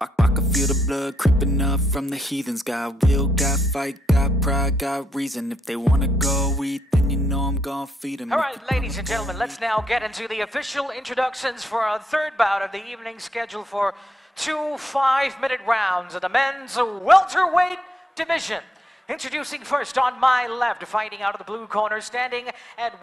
I, I, I can feel the blood creeping up from the heathens. Got will, got fight, got pride, got reason. If they wanna go eat, then you know I'm gonna feed them. All right, ladies and gentlemen, let's now get into the official introductions for our third bout of the evening scheduled for two five minute rounds of the men's welterweight division. Introducing first on my left, fighting out of the blue corner, standing at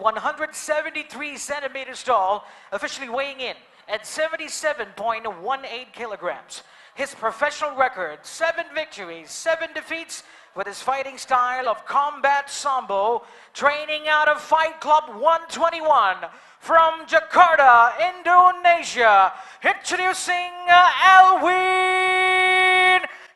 173 centimeters tall, officially weighing in at 77.18 kilograms. His professional record, seven victories, seven defeats, with his fighting style of combat sambo, training out of Fight Club 121 from Jakarta, Indonesia, introducing uh, Alwin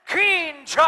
Kinca.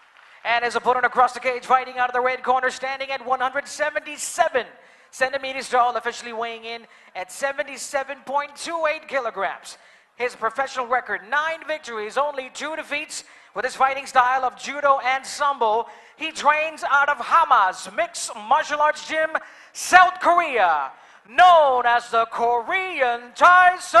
And his opponent across the cage, fighting out of the red corner, standing at 177 centimeters tall, officially weighing in at 77.28 kilograms. His professional record, nine victories, only two defeats. With his fighting style of judo and sambo, he trains out of Havas Mixed Martial Arts Gym, South Korea. Known as the Korean Tyson,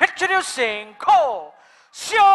introducing Ko Seok-hyun.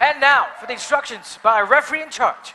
And now for the instructions by referee in charge.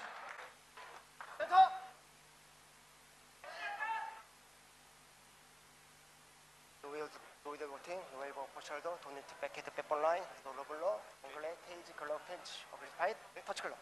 버 포셜더, 도니트 백헤드 백본 라인, 노로블러, 앵글레, 테이지, 글럽, 펜치, 어블리 파이트, 터치 클럽.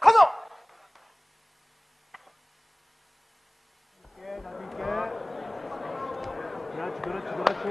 커너! 그렇지 그렇지 그렇지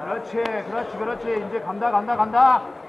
그렇지 그렇지 그렇지 이제 간다 간다 간다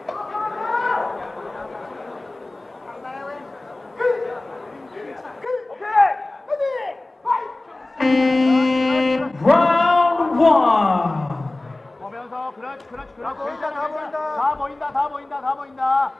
그렇지 그렇지 그렇지 괜찮아 괜찮아. 다. 보인다 다 보인다 다 보인다.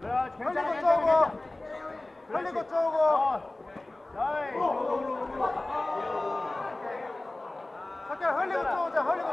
그렇지 괜찮아 괜찮아 괜찮아. 흘리고. 쪼고 석야 흘리고 쪼자 흘리고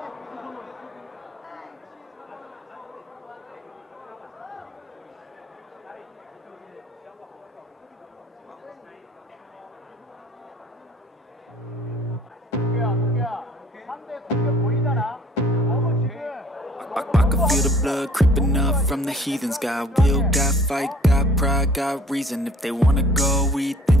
feel the blood creeping up from the heathens. Got will, got fight, got pride, got reason. If they wanna go eat, then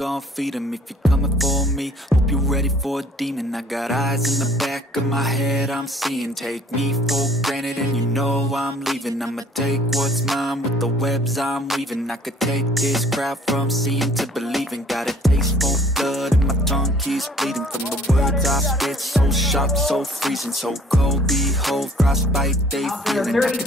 gonna feed them. If you're coming for me, hope you're ready for a demon. I got eyes in the back of my head, I'm seeing. Take me for granted, and you know I'm leaving. I'ma take what's mine with the webs I'm weaving. I could take this crowd from seeing to believing. Got a taste for blood, and my tongue keeps bleeding from the words I spit. So sharp, so freezing, so cold. Behold, frostbite, they feeling. I could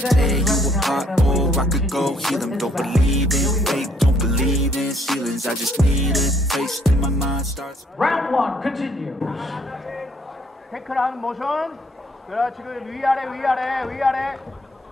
tear you apart, or I could go heal them. Don't believe in don't believe in ceilings. I just need a taste, and my mind starts. Round one continues. 태클하는 모션. 그렇지 그 위아래 위아래 위아래.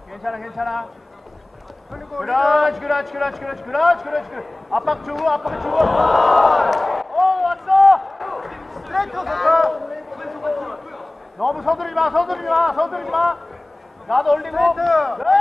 괜찮아 괜찮아. 그렇지 그렇지 그렇지 그렇지 그렇지 그렇지 그렇지. 압박 주고 압박 주고 어 왔어. 스트레이트 좋다. 너무 서두르지 마 서두르지 마 서두르지 마. 나도 올리고. 스트레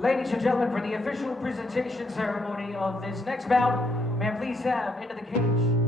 Ladies and gentlemen, for the official presentation ceremony of this next bout, may I please have into the cage.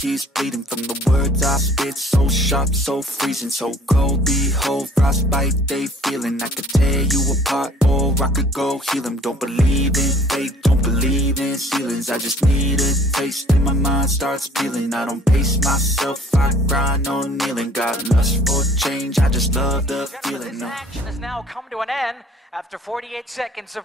Keeps bleeding from the words I spit. So sharp, so freezing, so cold. Behold, frostbite, they feeling. I could tear you apart, or I could go heal them. Don't believe in fate, don't believe in ceilings. I just need a taste, and my mind starts peeling. I don't pace myself, I grind on kneeling. Got lust for change, I just love the feeling. This action has now come to an end after 48 seconds of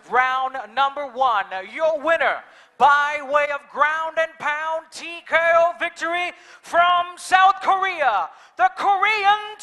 round number one. Your winner by way of ground and pound TKO victory from South Korea, the Korean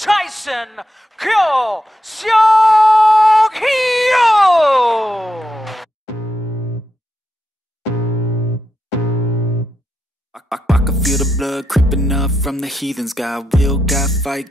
I, can feel the blood creeping up from the heathens. Got will, got fight,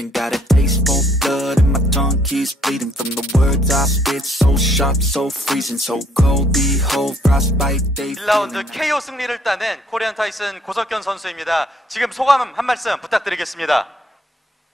Keeps bleeding from the words I spit. So sharp, so freezing, so cold. Behold, frostbite, they 1라운드 KO 승리를 따낸 코리안 타이슨 고석현 선수입니다. 지금 소감 한 말씀 부탁드리겠습니다.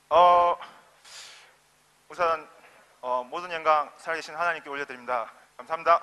어, 우선 어, 모든 영광 살아계신 하나님께 올려드립니다. 감사합니다.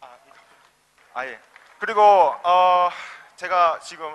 아. 아 예. 그리고 어, 제가 지금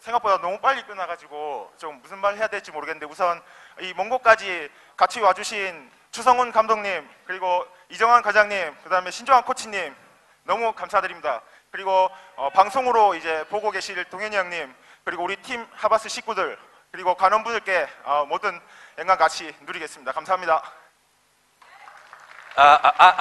생각보다 너무 빨리 끝나가지고 좀 무슨 말 해야 될지 모르겠는데 우선 이먼 곳까지 같이 와주신 추성훈 감독님 그리고 이정환 과장님 그 다음에 신조환 코치님 너무 감사드립니다. 그리고 어, 방송으로 이제 보고 계실 동현이 형님 그리고 우리 팀 하바스 식구들 그리고 관원분들께 어, 모든 영광 같이 누리겠습니다. 감사합니다. Uh, I,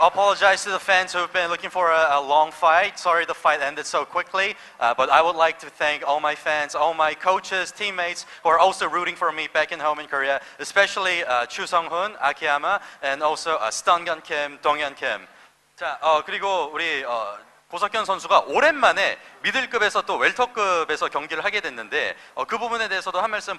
I, apologize to the fans who've been looking for a, a long fight. Sorry the fight ended so quickly, uh, but I would like to thank all my fans, all my coaches, teammates who are also rooting for me back in home in Korea, especially uh, Chu Sung-hoon, Akiyama, and also uh, Stun Gun Kim, Dong Donghyun Kim. 자, 어, 그리고 우리 어, 고석현 선수가 오랜만에 미들급에서 또 웰터급에서 경기를 하게 됐는데 어, 그 부분에 대해서도 한 말씀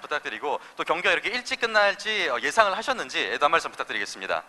부탁드리고 또 경기가 이렇게 일찍 끝날지 예상을 하셨는지 한 말씀 부탁드리겠습니다.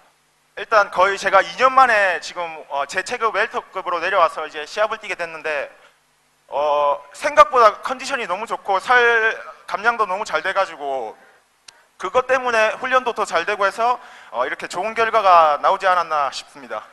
일단 거의 제가 2년 만에 지금 어, 제 체급 웰터급으로 내려와서 이제 시합을 뛰게 됐는데 어, 생각보다 컨디션이 너무 좋고 살 감량도 너무 잘 돼가지고 그것 때문에 훈련도 더 잘 되고 해서 어, 이렇게 좋은 결과가 나오지 않았나 싶습니다.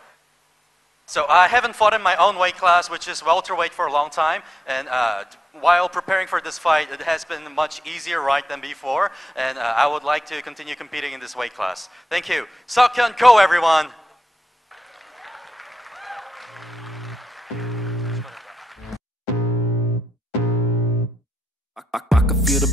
So I haven't fought in my own weight class, which is welterweight for a long time. And uh, while preparing for this fight, it has been much easier right than before. And uh, I would like to continue competing in this weight class. Thank you. Seokhyun Ko, everyone.